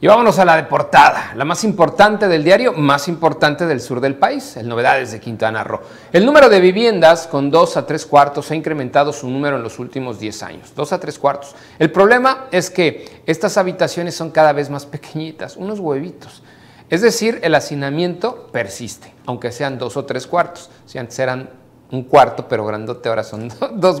Y vámonos a la de portada, la más importante del diario, más importante del sur del país, el Novedades de Quintana Roo. El número de viviendas con dos a tres cuartos ha incrementado su número en los últimos 10 años, dos a tres cuartos. El problema es que estas habitaciones son cada vez más pequeñitas, unos huevitos. Es decir, el hacinamiento persiste, aunque sean dos o tres cuartos. Si antes eran un cuarto, pero grandote, ahora son dos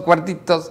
cuartitos.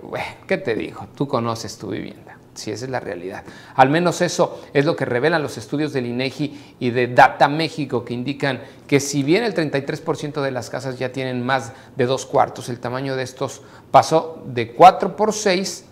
Bueno, ¿qué te digo? Tú conoces tu vivienda si esa es la realidad. Al menos eso es lo que revelan los estudios del INEGI y de Data México que indican que si bien el 33% de las casas ya tienen más de dos cuartos, el tamaño de estos pasó de 4 por 6,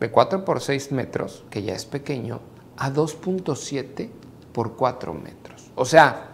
de 4 por 6 metros, que ya es pequeño, a 2.7 por 4 metros. O sea,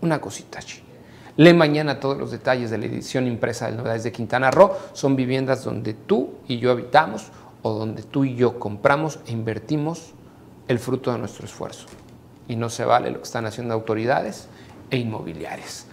una cosita así. Lee mañana todos los detalles de la edición impresa de Novedades de Quintana Roo. Son viviendas donde tú y yo habitamos o donde tú y yo compramos e invertimos el fruto de nuestro esfuerzo. Y no se vale lo que están haciendo autoridades e inmobiliarias.